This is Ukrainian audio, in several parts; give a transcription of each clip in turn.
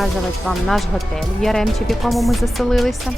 показувати вам наш готель в Яремчі, в якому ми заселилися.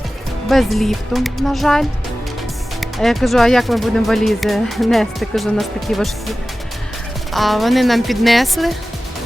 Без ліфту, на жаль. А я кажу, а як ми будемо валізи нести? Кажу, у нас такі важкі. А вони нам піднесли.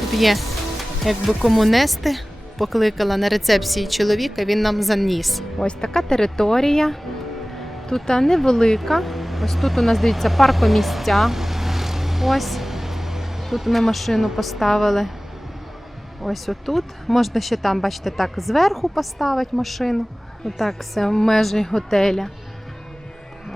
Тут є, якби кому нести. Покликала на рецепції чоловіка, він нам заніс. Ось така територія. Тут невелика. Ось тут у нас дивіться паркомістя. Ось. Тут ми машину поставили. Ось отут. Можна ще там, бачите, так зверху поставити машину. Отак все в межі готеля.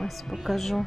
Ось покажу.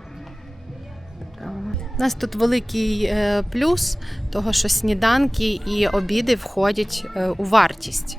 У нас тут великий е, плюс, того, що сніданки і обіди входять е, у вартість.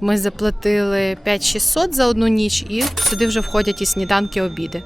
Ми заплатили 5600 за одну ніч, і сюди вже входять і сніданки, і обіди.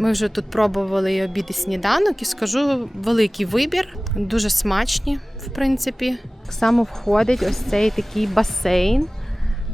Ми вже тут пробували обід, і сніданок, і скажу, великий вибір, дуже смачні, в принципі. Так само входить ось цей такий басейн.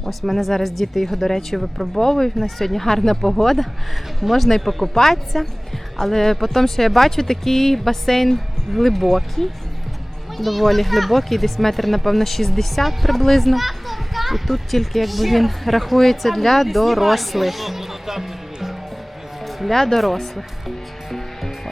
Ось мене зараз діти його, до речі, випробовують. У нас сьогодні гарна погода, можна і покупатися. Але потім, що я бачу, такий басейн глибокий, доволі глибокий, десь метр, напевно, 60 приблизно. І тут тільки якби він рахується для дорослих. Для дорослих.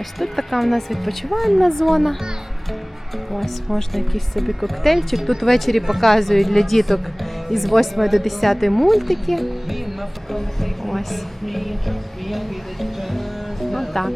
Ось тут така у нас відпочивальна зона. Ось можна якийсь собі коктейльчик. Тут ввечері показують для діток із 8 до 10 мультики. Ось. Отак. Так,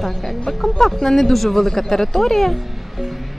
Так, якби компактна, не дуже велика територія.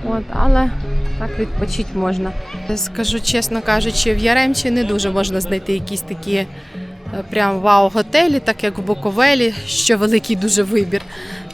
От, але так відпочити можна. Скажу чесно кажучи, в Яремчі не дуже можна знайти якісь такі прям вау-готелі, так як в Буковелі, що великий дуже вибір.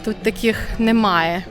Тут таких немає.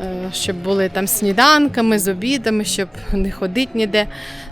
Е, Щоб були там сніданками, з обідами, щоб не ходити ніде.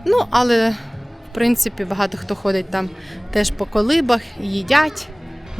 Ну, але в принципі багато хто ходить там теж по колибах, їдять.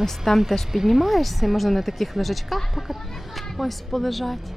Ось там теж піднімаєшся, і можна на таких лежачках поки ось полежати.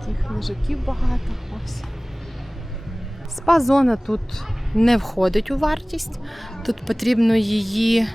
Таких лежаків багато. Ось. Спа-зона тут не входить у вартість. Тут потрібно її,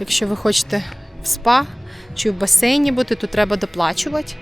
якщо ви хочете в спа чи в басейні бути, то треба доплачувати.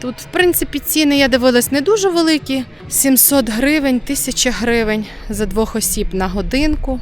Тут, в принципі, ціни я дивилась не дуже великі: 700 гривень, 1000 гривень за двох осіб на годинку.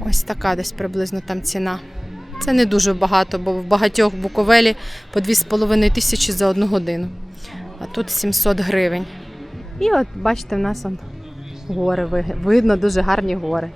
Ось така десь приблизно там ціна. Це не дуже багато, бо в багатьох Буковелі по 2,5 тисячі за одну годину. А тут 700 гривень. І от бачите, в нас он гори видно, дуже гарні гори.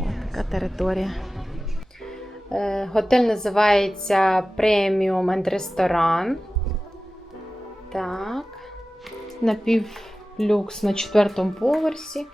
Ось така територія. Е, Готель називається Premium and Restaurant. Так. Напівлюкс на четвертому поверсі.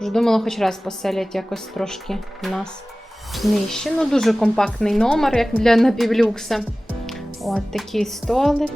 Вже думала, хоч раз поселять якось трошки нас нижче. Ну, дуже компактний номер, як для напівлюкса. От такий столик.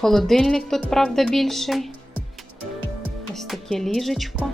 Холодильник тут, правда, більший. Таке ліжечко.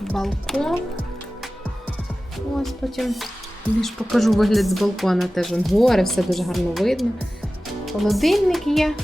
Балкон. Ось потім більш покажу вигляд з балкона. Теж он гори, все дуже гарно видно. Холодильник є,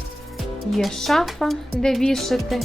є шафа, де вішати.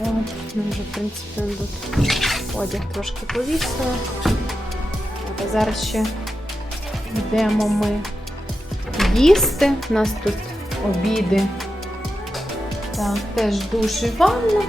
От, ми вже, в принципі, тут одяг трошки повісила. От, зараз ще йдемо ми їсти. У нас тут обіди. Так, теж душ і ванна.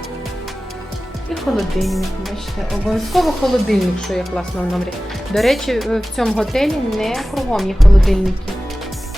І холодильник. Бачите, обов'язково холодильник, що є класно в номері. До речі, в цьому готелі не кругом є холодильники.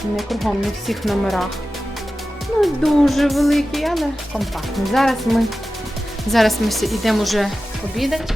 Не кругом, не в всіх номерах. Ну, дуже великий, але компактний. Зараз ми, зараз ми йдемо вже обідати.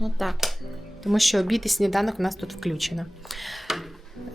Отак. Тому що обід і сніданок у нас тут включено.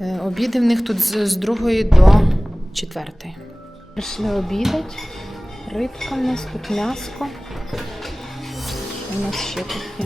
Е, Обіди в них тут з, з другої до четвертої. Прийшли обідати. Рибка у нас, тут м'яско. Що у нас ще тут є?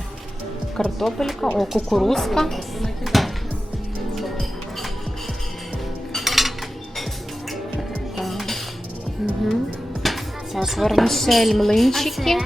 Картопелька, о, кукурузка. Так. Угу. Так, вермишель, млинчики.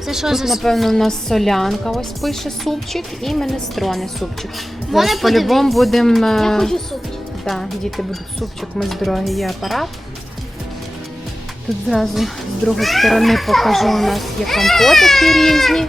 Це що Тут, за напевно, у нас солянка ось пише супчик і менестрони супчик. Зараз по-любому будемо. Я е, хочу супчик. Да, діти будуть супчик, ми з дороги є апарат. Тут зразу з другої сторони покажу, у нас є компотики різні,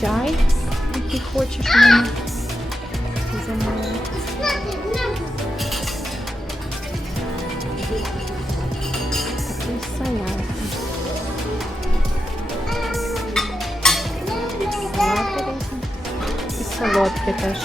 чай, який хочеш мене замовити. Такий салат. Салати різні. І солодкі теж.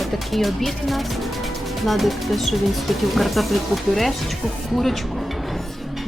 Отакий обід у нас. Владик те, що він схотів картопельку, пюрешечку, курочку.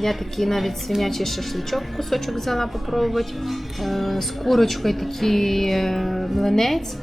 Я такий навіть свинячий шашличок, кусочок взяла попробувати. Е, з курочкою такий е, млинець.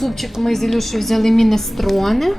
Супчик ми з Ілюшею взяли мінестрони.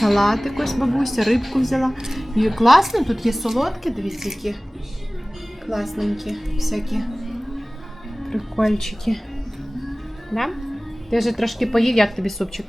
Салатик ось бабуся, рибку взяла. І класно, тут є солодкі, дивіться, які класненькі, всякі прикольчики. Да? Ти вже трошки поїв, як тобі супчик?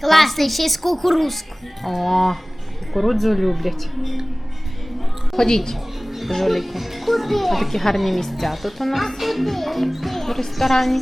Класний, ще й з кукурузку. О, кукурудзу люблять. Ходіть, жоліки. Куди? Такі гарні місця тут у нас Куди? в ресторані.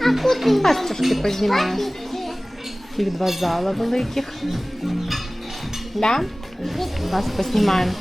А куди? Вас трошки познімаю. Їх два зали великих. Да? Вас познімаємо.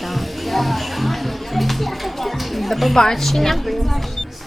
Так. До побачення.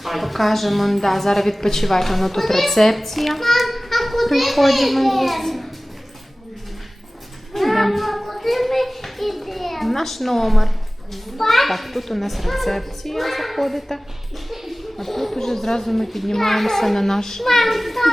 Покажемо, да, зараз відпочивати. Воно тут рецепція. А куди При вході ми є. Мамо, куди ми йдемо? Наш номер. Так, тут у нас рецепція заходите. А тут уже зразу ми піднімаємося на наш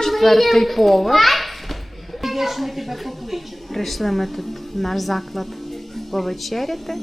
четвертий поверх. Прийшли ми тут в наш заклад повечеряти,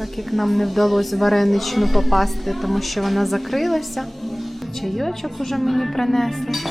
так як нам не вдалося в вареничну попасти, тому що вона закрилася. Чайочок уже мені принесли.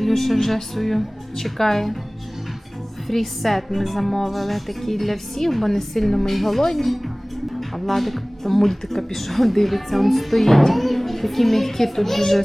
Люша вже свою чекає. Фрісет ми замовили такий для всіх, бо не сильно ми й голодні. А Владик мультика пішов, дивиться, він стоїть. Такі м'які тут дуже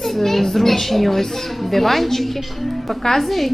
зручні ось диванчики. Показують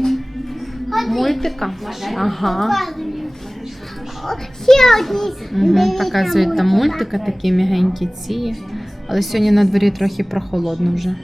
мультика. Ага. Ще одні. Угу. Показують там мультика, такі м'ягенькі ці. Але сьогодні на дворі трохи прохолодно вже.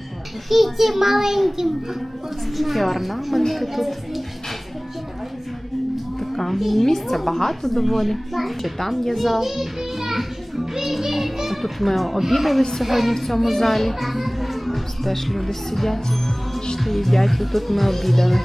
Ці маленькі. Такі орнаменти тут. Така місця багато доволі. Чи там є зал. А Тут ми обідали сьогодні в цьому залі. Ось Теж люди сидять, їдять, і тут ми обідали.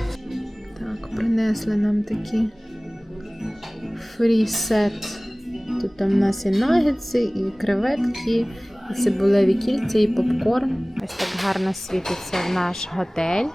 Так, принесли нам такі фрі-сет. Тут там в нас і нагетси, і креветки, і цибулеві кільця, і попкорн. Ось так гарно світиться наш готель.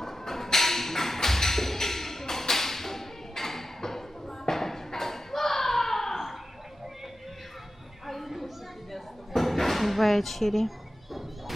Ввечері.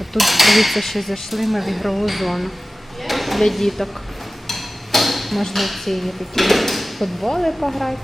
А тут, дивіться, ще зайшли ми в ігрову зону для діток. Можна в ці такі футболи пограти,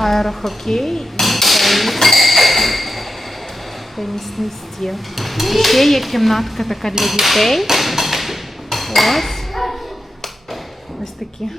аерохокей і теніс. тенісний стіл. Ще є кімнатка така для дітей. Ось. Ось такі.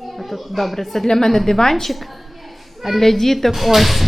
А тут добре, це для мене диванчик, а для діток ось.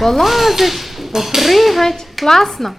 Полазить, попригать. Класно?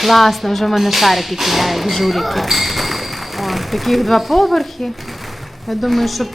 Класно, вже в мене шарики кидають, жуліки. О, таких два поверхи. Я думаю, щоб,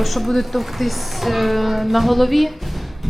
е, що будуть товктись е, на голові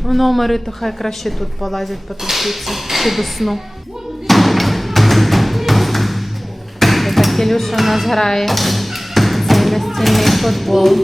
в номери, то хай краще тут полазять, потовктіться чи до сну. Так Ілюша у нас грає цей настільний футбол.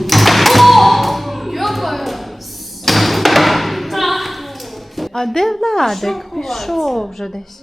А де Владик? Пішов вже десь.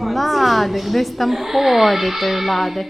Владик, десь там ходить той Владик.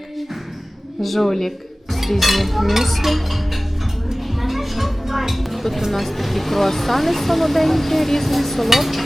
Жулік. Різні мюслі. Тут у нас такі круасани солоденькі, різні, солодкі.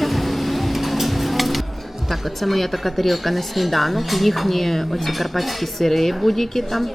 Так, оце моя така тарілка на сніданок. Їхні оці карпатські сири будь-які там.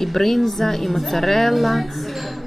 І бринза, і моцарелла,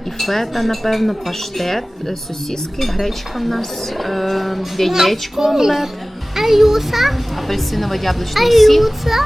і фета, напевно, паштет, е, сосиски, гречка в нас, е, яєчко, омлет, Аюса? апельсиново-яблучний сік. Аюса?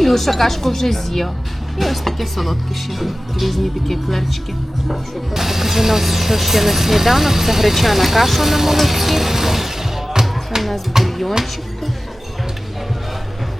Ілюша кашку вже з'їв. І ось таке ще. Різні такі клерчики. Покажу нам, що ще на сніданок. Це гречана каша на молоці. Це у нас бульйончик.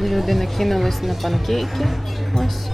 Люди накинулись на панкейки. Ось.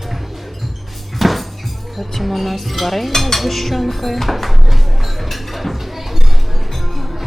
Потім у нас варення з гущенкою.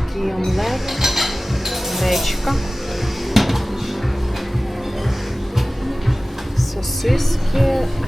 Такий омлет, гречка. Сосиски,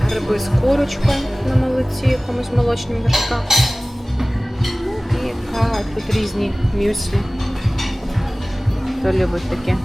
гриби з курочкою на молоці, якомусь молочним вершках. Ну і яка тут різні мюслі. хто любить таке.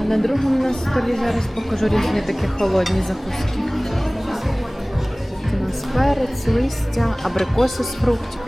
А на другому у нас столі зараз покажу різні такі холодні закуски. Тут у нас перець, листя, абрикоси з фруктів.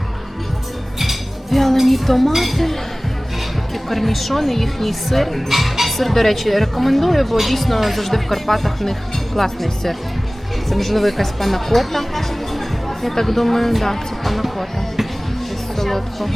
Вялені томати, такі корнішони, їхній сир. Сир, до речі, рекомендую, бо дійсно завжди в Карпатах в них класний сир. Це можливо якась панакота. Я так думаю, так, да, це панакота. З солодкого.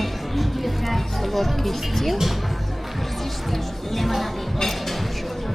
Солодкий стіл.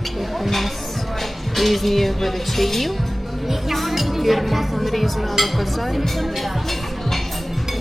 Тут у нас різні види чаїв. Фірма різна, але казай.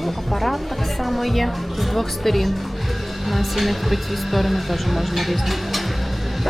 Ну, апарат так само є з двох сторін. У нас і них по цій сторони теж можна різні.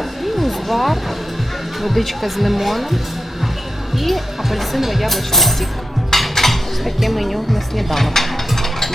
І узвар, водичка з лимоном і апельсиново-яблучний сік. Ось таке меню на сніданок.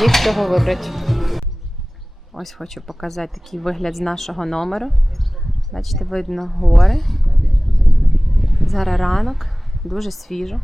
Є чого вибрати. Ось хочу показати такий вигляд з нашого номеру. Бачите, видно гори. Зараз ранок, дуже свіжо.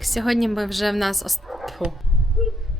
Сьогодні ми вже в нас. Фу.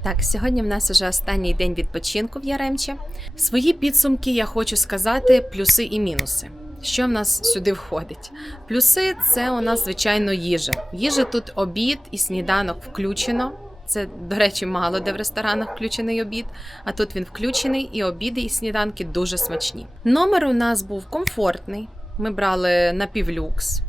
Так, сьогодні в нас вже останній день відпочинку в Яремче. Свої підсумки я хочу сказати плюси і мінуси. Що в нас сюди входить? Плюси це у нас, звичайно, їжа. Їжа тут обід і сніданок включено. Це, до речі, мало де в ресторанах включений обід, а тут він включений, і обіди і сніданки дуже смачні. Номер у нас був комфортний. Ми брали напівлюкс,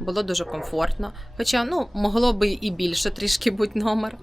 було дуже комфортно. Хоча ну, могло би і більше трішки бути номер.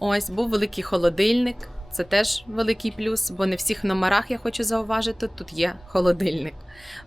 Ось був великий холодильник. Це теж великий плюс, бо не в всіх номерах я хочу зауважити, тут є холодильник.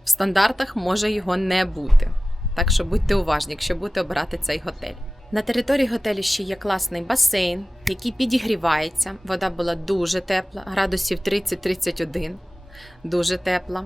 В стандартах може його не бути. Так що будьте уважні, якщо будете обирати цей готель. На території готелю ще є класний басейн, який підігрівається. Вода була дуже тепла, градусів 30-31, дуже тепла.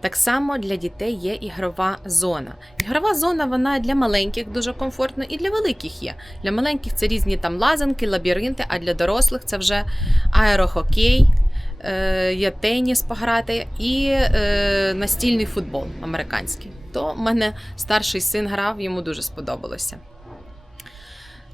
Так само для дітей є ігрова зона. Ігрова зона вона для маленьких дуже комфортно і для великих є. Для маленьких це різні там лазанки, лабіринти, а для дорослих це вже аерохокей, е, є теніс пограти і е, настільний футбол американський. То в мене старший син грав, йому дуже сподобалося.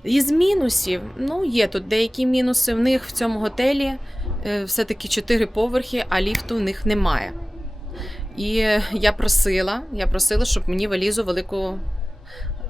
Із мінусів, ну є тут деякі мінуси. В них в цьому готелі е, все-таки чотири поверхи, а ліфту в них немає. І е, я просила, я просила, щоб мені валізу велику,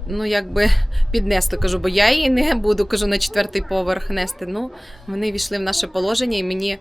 ну якби піднесли. Кажу, бо я її не буду, кажу, на четвертий поверх нести. Ну, вони війшли в наше положення і мені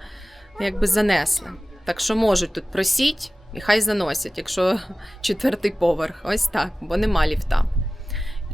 якби занесли. Так що можуть тут просіть і хай заносять, якщо четвертий поверх. Ось так, бо нема ліфта.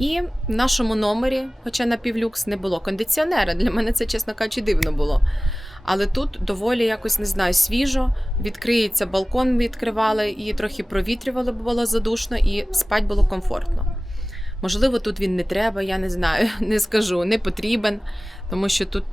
І в нашому номері, хоча на півлюкс не було кондиціонера, для мене це, чесно кажучи, дивно було. Але тут доволі якось не знаю, свіжо. Відкриється балкон, відкривали і трохи провітрювали, бо було задушно, і спать було комфортно. Можливо, тут він не треба, я не знаю, не скажу, не потрібен, тому що тут,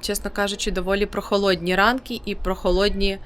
чесно кажучи, доволі прохолодні ранки і прохолодні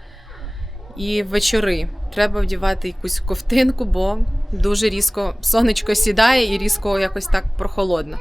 і вечори. Треба вдівати якусь ковтинку, бо дуже різко сонечко сідає і різко якось так прохолодно.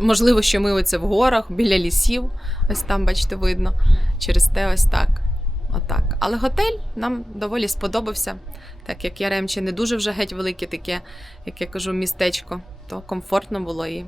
Можливо, що ми оце в горах, біля лісів, ось там, бачите, видно. Через те ось так. Отак. Але готель нам доволі сподобався, так як Яремче не дуже вже геть велике таке, як я кажу, містечко, то комфортно було і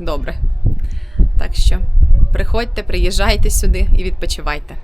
добре. Так що приходьте, приїжджайте сюди і відпочивайте.